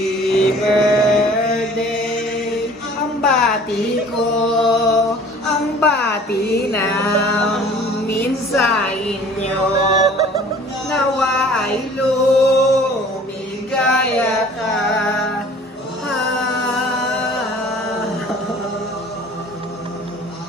Happy birthday. Ang bati ko Ang bati namin sa inyo. Nawa ay lumigaya ka Ah.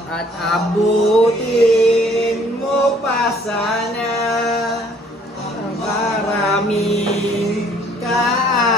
At abutin mo pa sana. Ang maraming kaarawan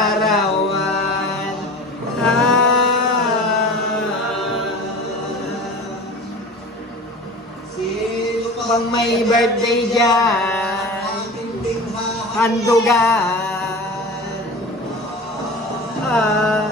Sino bang may birthday dyan? Handugan ah.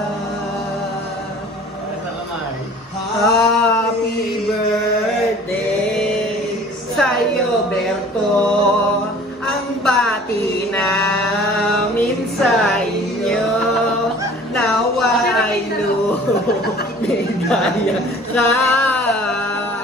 Happy birthday sa'yo, Berto. Ang bati namin sa inyo. Nawa ay lumigaya ka.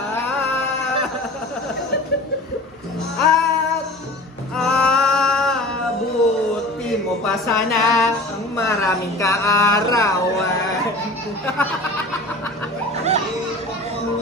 Mo pa sana ang maraming kaarawan.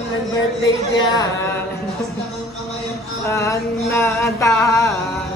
Ang birthday niya ang naantahan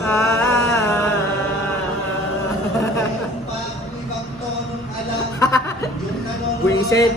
ah. Buisit.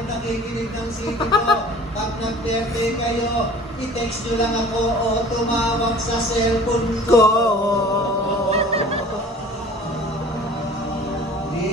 Pag nag-birthday kayo, i-text nyo lang ako o tumawag sa cellphone ko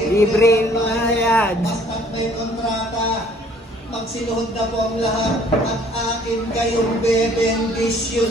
Libre mga yan Basta't may kontrata, magsinuhod na po ang lahat at akin kayong bebendisyon